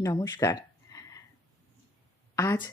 নমস্কার। আজ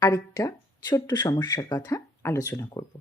আরেকটা ছোট্ট সমস্যার কথা আলোচনা করব।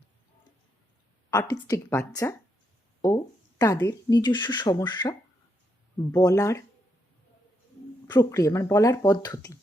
অটিস্টিক বাচ্চা ও তাদের নিজস্ব সমস্যা বলার প্রক্রিয়া মানে বলার পদ্ধতি।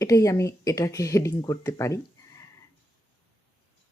এটাই আমি এটাকে হেডিং করতে পারি।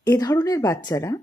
এ ধরনের বাচ্চারা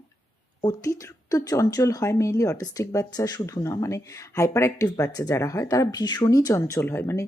অতিরিক্ত চঞ্চল হয় মেনলি অটিস্টিক বাচ্চা শুধু না মানে হাইপার অ্যাক্টিভ বাচ্চা যারা হয়, তারা ভীষণই চঞ্চল হয়। মানে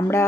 আমরা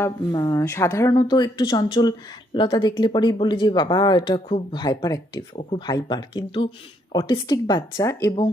সাধারণত একটু চঞ্চলতা দেখলে পরেই বলি যে, বাবা, এটা খুব হাইপার অ্যাক্টিভ ও খুব হাইপার কিন্তু অটিস্টিক বাচ্চা এবং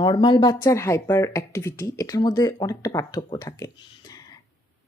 নর্মাল বাচ্চার হাইপার অ্যাক্টিভিটি এটার মধ্যে অনেকটা পার্থক্য থাকে।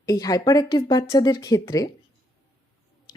এই হাইপার অ্যাক্টিভ বাচ্চাদের ক্ষেত্রে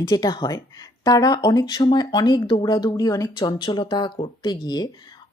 যেটা হয়, তারা অনেক সময় অনেক দৌড়াদৌড়ি, অনেক চঞ্চলতা করতে গিয়ে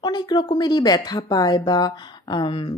অনেক রকমেরই ব্যথা পায় বা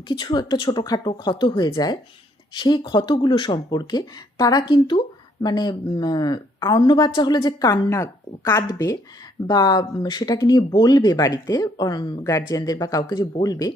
কিছু একটা ছোটোখাটো ক্ষত হয়ে যায়। সেই ক্ষতগুলো সম্পর্কে তারা কিন্তু মানে অন্য বাচ্চা হলে যে কান্না, কাঁদবে বা সেটাকে নিয়ে বলবে বাড়িতে গার্জিয়ানদের বা কাউকে যে বলবে,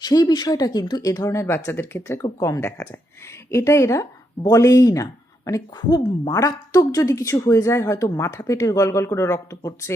সেই বিষয়টা কিন্তু এ ধরনের বাচ্চাদের ক্ষেত্রে খুব কম দেখা যায়। এটা এরা বলেই না। মানে খুব মারাত্মক যদি কিছু হয়ে যায়, হয়তো মাথা পেটের গলগল করে রক্ত পড়ছে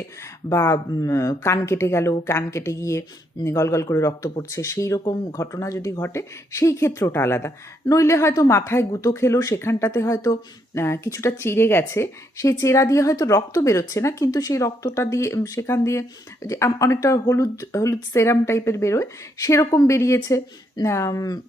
বা কান কেটে গেল, কান কেটে গিয়ে গলগল করে রক্ত পড়ছে, সেই রকম ঘটনা যদি ঘটে, সেই ক্ষেত্রটা আলাদা। নইলে হয়তো মাথায় গুঁতো খেলো, সেখানটাতে হয়তো কিছুটা চিড়ে গেছে, সেই চেরা দিয়ে হয়তো রক্ত বেরোচ্ছে না, কিন্তু সেই রক্তটা দিয়ে সেখান দিয়ে যে অনেকটা হলুদ হলুদ সেরাম টাইপের বেরোয়, সেরকম বেরিয়েছে।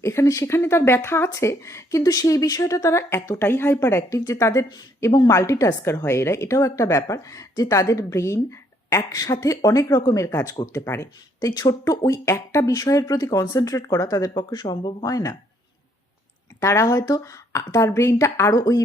এখানে, সেখানে তার ব্যথা আছে, কিন্তু সেই বিষয়টা তারা এতটাই হাইপার অ্যাক্টিভ যে তাদের এবং মাল্টিটাস্কার হয় এরা, এটাও একটা ব্যাপার যে তাদের ব্রেইন একসাথে অনেক রকমের কাজ করতে পারে। তাই ছোট্ট ওই একটা বিষয়ের প্রতি কনসেন্ট্রেট করা তাদের পক্ষে সম্ভব হয় না। তারা হয়তো তার ব্রেইনটা আরও ওই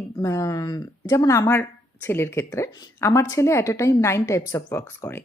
যেমন আমার ছেলের ক্ষেত্রে, আমার ছেলে at a time nine types of works করে।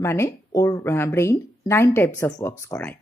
মানে ওর brain nine types of works করায়।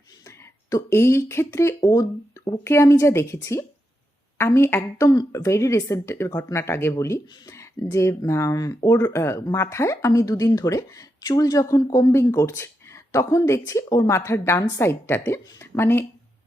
তো এই ক্ষেত্রে ও ওকে আমি যা দেখেছি আমি একদম ভেরি রিসেন্ট ঘটনাটা আগে বলি, যে ওর মাথায় আমি দুদিন ধরে চুল যখন কম্বিং করছি, তখন দেখছি ওর মাথার ডান সাইডটাতে মানে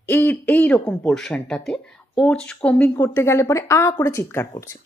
এই এই রকম পোর্শনটাতে ও কম্বিং করতে গেলে পরে আ করে চিৎকার করছে।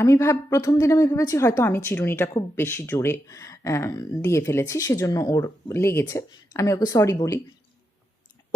আমি ভাব, প্রথম দিন আমি ভেবেছি হয়তো আমি চিরুনিটা খুব বেশি জোরে দিয়ে ফেলেছি, সেজন্য ওর লেগেছে। আমি ওকে সরি বলি।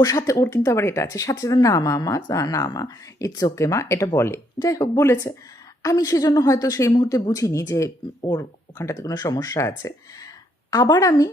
ওর সাথে ওর কিন্তু আবার এটা আছে সাথে সাথে না মা মা না, মা ইটস ওকে মা এটা বলে। যাই হোক বলেছে। আমি সেজন্য হয়তো সেই মুহূর্তে বুঝিনি যে ওর ওখানটাতে কোনো সমস্যা আছে। আবার আমি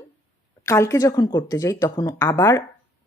কালকে যখন করতে যাই তখন আবার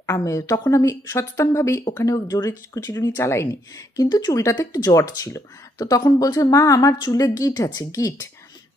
আমি তখন আমি সচেতনভাবেই ওখানে জোরে কুচিরুনি চালাইনি। কিন্তু চুলটাতে একটু জট ছিল। তো তখন বলছে মা আমার চুলে গিট আছে গিট।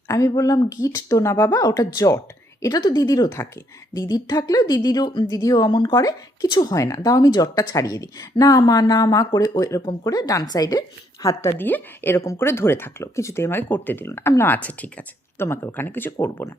আমি বললাম গিট তো না বাবা ওটা জট। এটা তো দিদিরও থাকে। দিদির থাকলেও দিদিরও, দিদিও অমন করে, কিছু হয় না। দাও আমি জ্বরটা ছাড়িয়ে দিই। না মা না মা করে ও এরকম করে ডান সাইডে হাতটা দিয়ে এরকম করে ধরে থাকল। কিছুতেই আমাকে করতে দিল না। আমি না আচ্ছা ঠিক আছে, তোমাকে ওখানে কিছু করব না।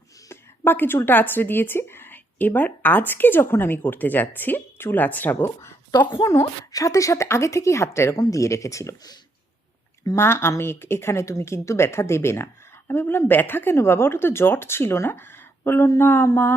বাকি চুলটা আছড়ে দিয়েছি। এবার আজকে যখন আমি করতে যাচ্ছি, চুল আছড়াবো, তখনও সাথে সাথে আগে থেকেই হাতটা এরকম দিয়ে রেখেছিল। মা, আমি এখানে তুমি কিন্তু ব্যথা দেবে না। আমি বললাম, ব্যথা কেন বাবা? ওটা তো জট ছিল না। বলল, না মা।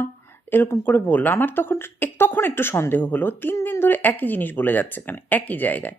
এরকম করে বলল। আমার তখন তখন একটু সন্দেহ হলো। তিন দিন ধরে একই জিনিস বলে যাচ্ছে কেন? একই জায়গায়।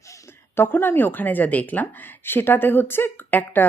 তখন আমি ওখানে যা দেখলাম, সেটাতে হচ্ছে একটা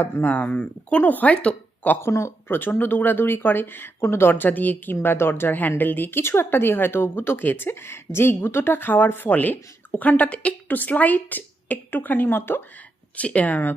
কোনো হয়তো কখনো প্রচণ্ড দৌড়াদৌড়ি করে, কোনো দরজা দিয়ে কিংবা দরজার হ্যান্ডেল দিয়ে কিছু একটা দিয়ে হয়তো গুঁতো খেয়েছে। যেই গুঁতোটা খাওয়ার ফলে ওখানটাতে একটু স্লাইট একটুখানি মতো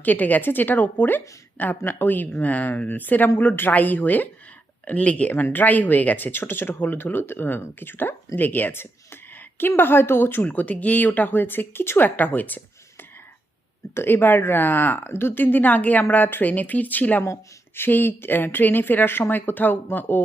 কেটে গেছে, যেটার ওপরে আপনার ওই সেরামগুলো ড্রাই হয়ে লেগে মানে ড্রাই হয়ে গেছে, ছোট ছোট হলুদ হলুদ কিছুটা লেগে আছে। কিংবা হয়তো ও চুলকোতে গিয়েই ওটা হয়েছে, কিছু একটা হয়েছে। তো এবার দু তিন দিন আগে আমরা ট্রেনে ফিরছিলামও, সেই ট্রেনে ফেরার সময় কোথাও ও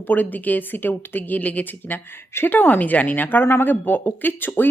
উপরের দিকে সিটে উঠতে গিয়ে লেগেছে কিনা, সেটাও আমি জানি না। কারণ আমাকে ও কিচ্ছু, ওই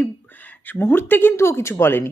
মুহূর্তে কিন্তু ও কিছু বলেনি।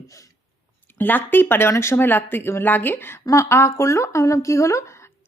লাগতেই পারে, অনেক সময় লাগতে, লাগে, মা, আ করল, আমি বললাম, কী হলো?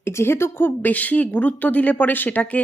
যেহেতু খুব বেশি গুরুত্ব দিলে পরে সেটাকে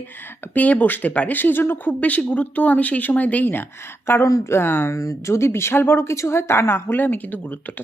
পেয়ে বসতে পারে, সেই জন্য খুব বেশি গুরুত্ব আমি সেই সময় দেই না। কারণ যদি বিশাল বড় কিছু হয়, তা না হলে আমি কিন্তু গুরুত্বটা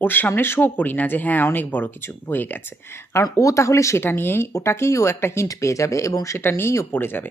ওর সামনে শো করি না যে হ্যাঁ অনেক বড় কিছু হয়ে গেছে। কারণ ও তাহলে সেটা নিয়েই, ওটাকেই ও একটা হিন্ট পেয়ে যাবে এবং সেটা নিয়েই ও পড়ে যাবে।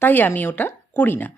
তাই আমি ওটা করি না।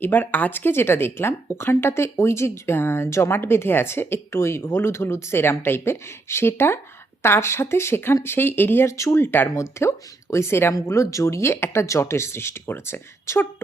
এবার আজকে যেটা দেখলাম, ওখানটাতে ওই যে জমাট বেঁধে আছে, একটু ওই হলুদ হলুদ সেরাম টাইপের সেটা তার সাথে সেখান, সেই এরিয়ার চুলটার মধ্যেও ওই সেরামগুলো জড়িয়ে একটা জটের সৃষ্টি করেছে, ছোট্ট।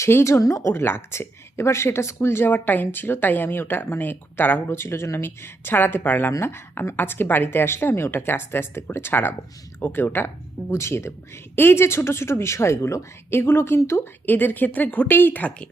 সেই জন্য ওর লাগছে। এবার সেটা স্কুল যাওয়ার টাইম ছিল, তাই আমি ওটা মানে খুব তাড়াহুড়ো ছিল জন্য আমি ছাড়াতে পারলাম না। আজকে বাড়িতে আসলে আমি ওটাকে আস্তে আস্তে করে ছাড়াবো, ওকে ওটা বুঝিয়ে দেবো। এই যে ছোট ছোট বিষয়গুলো, এগুলো কিন্তু এদের ক্ষেত্রে ঘটেই থাকে।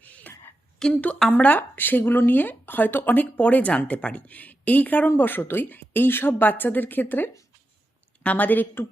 কিন্তু আমরা সেগুলো নিয়ে হয়তো অনেক পরে জানতে পারি। এই কারণবশতই এই সব বাচ্চাদের ক্ষেত্রে আমাদের একটু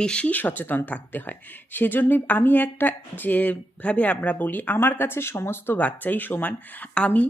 বেশি সচেতন থাকতে হয়। সেজন্যই আমি একটা যেভাবে আমরা বলি, আমার কাছে সমস্ত বাচ্চাই সমান। আমি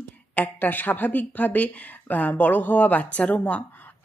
একটা স্বাভাবিকভাবে বড় হওয়া বাচ্চারও মা,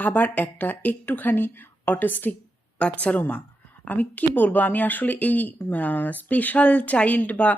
আবার একটা একটুখানি অটিস্টিক বাচ্চারও মা। আমি কি বলব? আমি আসলে এই স্পেশাল চাইল্ড বা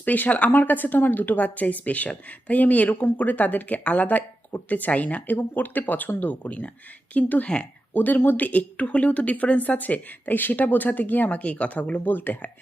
স্পেশাল আমার কাছে তো আমার দুটো বাচ্চাই স্পেশাল তাই আমি এরকম করে তাদেরকে আলাদা করতে চাই না এবং করতে পছন্দও করি না। কিন্তু হ্যাঁ ওদের মধ্যে একটু হলেও তো ডিফারেন্স আছে, তাই সেটা বোঝাতে গিয়ে আমাকে এই কথাগুলো বলতে হয়,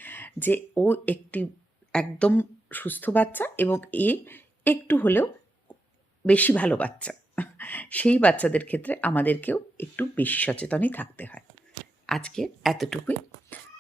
যে ও একটি একদম সুস্থ বাচ্চা এবং এ একটু হলেও বেশি ভালো বাচ্চা। সেই বাচ্চাদের ক্ষেত্রে আমাদেরকেও একটু বেশি সচেতনই থাকতে হয়। আজকে এতটুকুই।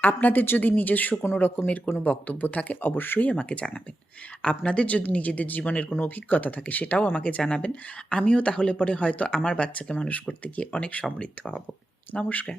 আপনাদের যদি নিজস্ব কোনো রকমের কোনো বক্তব্য থাকে, অবশ্যই আমাকে জানাবেন। আপনাদের যদি নিজেদের জীবনের কোনো অভিজ্ঞতা থাকে, সেটাও আমাকে জানাবেন। আমিও তাহলে পরে হয়তো আমার বাচ্চাকে মানুষ করতে গিয়ে অনেক সমৃদ্ধ হব। নমস্কার।